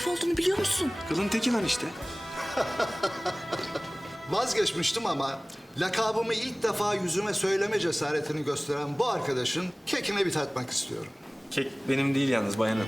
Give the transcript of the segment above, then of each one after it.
Akif olduğunu biliyor musun? Kılın teki lan işte. Vazgeçmiştim ama lakabımı ilk defa yüzüme söyleme cesaretini gösteren bu arkadaşın kekine bir tatmak istiyorum. Kek benim değil yalnız bayanın.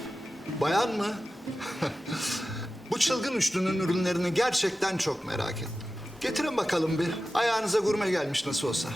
Bayan mı? bu çılgın üçlünün ürünlerini gerçekten çok merak ettim. Getirin bakalım bir. Ayağınıza gurme gelmiş nasıl olsa.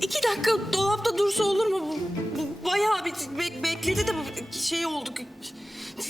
İki dakika dursa olur mu? Bu, bu bayağı bir bek- bekledi de bu şey oldu.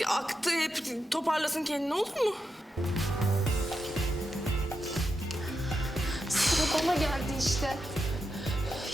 Aktı hep toparlasın kendini olur mu? Sıra bana geldi işte.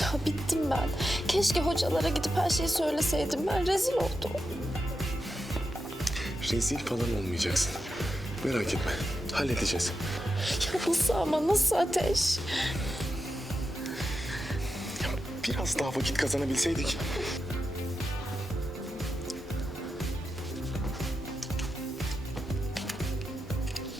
Ya bittim ben. Keşke hocalara gidip her şeyi söyleseydim. Ben rezil oldum. Rezil falan olmayacaksın. Merak etme. Halledeceğiz. Ya nasıl ama nasıl ateş? Biraz daha vakit kazanabilseydik.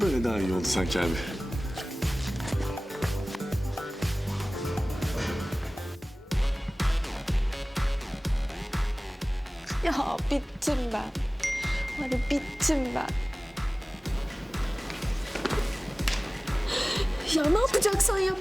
Böyle daha iyi oldu sanki abi. Ya bittim ben. Hani bittim ben. Ya ne yapacaksan yap.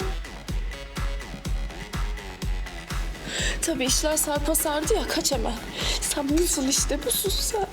Tabii işler sarpa sardı ya kaç hemen. Sen busun işte busun sen.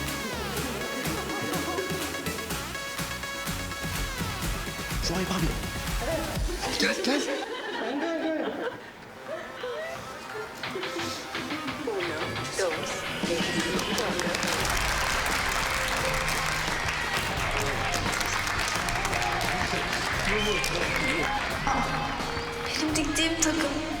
Benim diktiğim takım.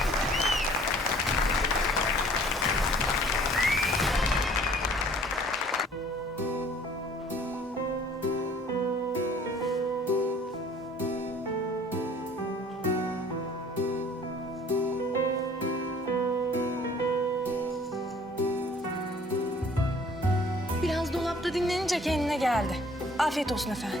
Burada dinlenince kendine geldi. Afiyet olsun efendim.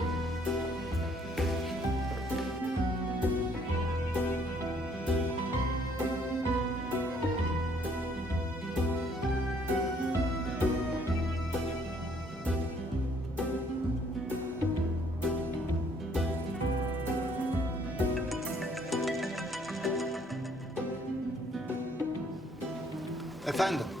Efendim?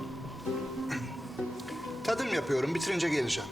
Tadım yapıyorum. Bitirince geleceğim.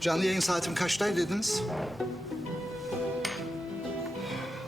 Canlı yayın saatim kaçtaydı dediniz?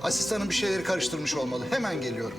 Asistanım bir şeyleri karıştırmış olmalı. Hemen geliyorum.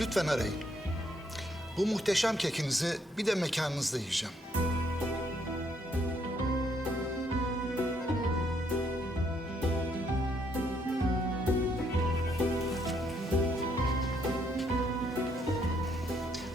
Lütfen arayın. Bu muhteşem kekinizi bir de mekanınızda yiyeceğim.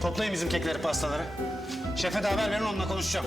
Toplayın bizim kekleri, pastaları. Şefe de haber verin, onunla konuşacağım.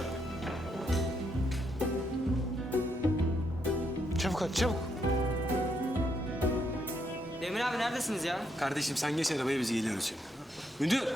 Çabuk hadi, çabuk. Neredesiniz ya? Kardeşim sen geç arabaya biz geliyoruz şimdi. Müdür.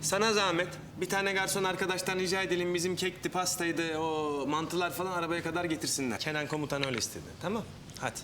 Sana zahmet. Bir tane garson arkadaştan rica edelim bizim kekti, pastaydı, o mantılar falan arabaya kadar getirsinler. Kenan komutan öyle istedi. Tamam. Hadi.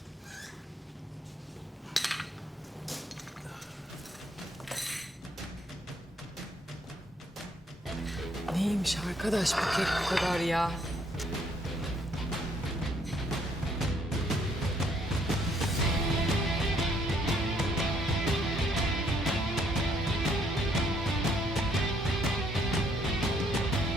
Neymiş arkadaş bu kek bu kadar ya?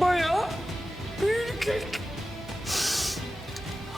Bayağı büyük kek.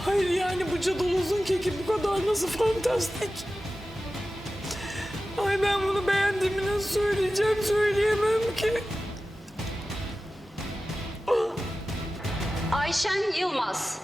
Hayır yani bu cadalozun keki bu kadar nasıl fantastik. Ay ben bunu beğendiğimi nasıl söyleyeceğim söyleyemem ki. Ayşen Yılmaz.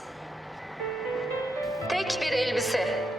Tek bir elbise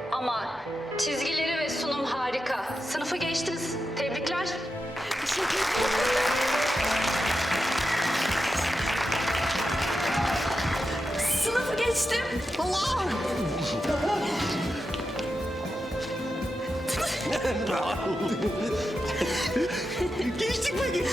Geçtik mi?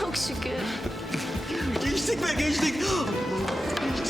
Çok şükür. Geçtik mi? Geçtik.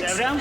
Devrem.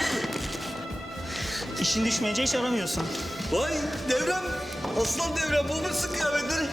İşin düşmeyince hiç aramıyorsun. Vay devrem. Aslan devrem bulmuşsun kıyafetleri.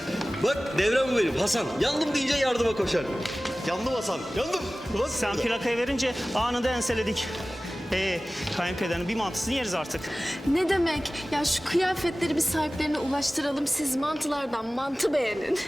Bak devrem benim Hasan. Yandım deyince yardıma koşar. Yandım Hasan. Yandım. Bak. Sen plakayı verince anında enseledik. Ee, kayınpederin bir mantısını yeriz artık. Ne demek? Ya şu kıyafetleri bir sahiplerine ulaştıralım. Siz mantılardan mantı beğenin.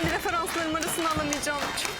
Düğünü kendi referanslarım arasına alamayacağım. Çok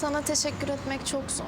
Sana teşekkür etmek çok zor.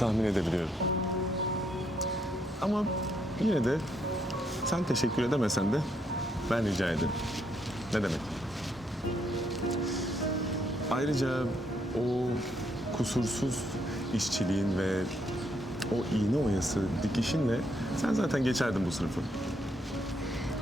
Tahmin edebiliyorum. Ama yine de sen teşekkür edemesen de ben rica ederim. Ne demek? Ayrıca o kusursuz işçiliğin ve o iğne oyası dikişinle sen zaten geçerdin bu sınıfı.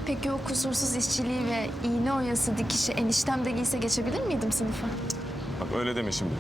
Peki o kusursuz işçiliği ve iğne oyası dikişi eniştem de giyse geçebilir miydim sınıfa? Bak öyle deme şimdi.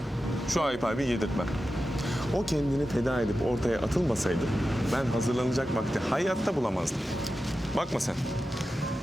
Şu Ayıp abi yedirtmem. O kendini feda edip ortaya atılmasaydı ben hazırlanacak vakti hayatta bulamazdım. Bakma sen.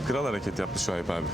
Kral hareket yaptı şu Ayıp abi.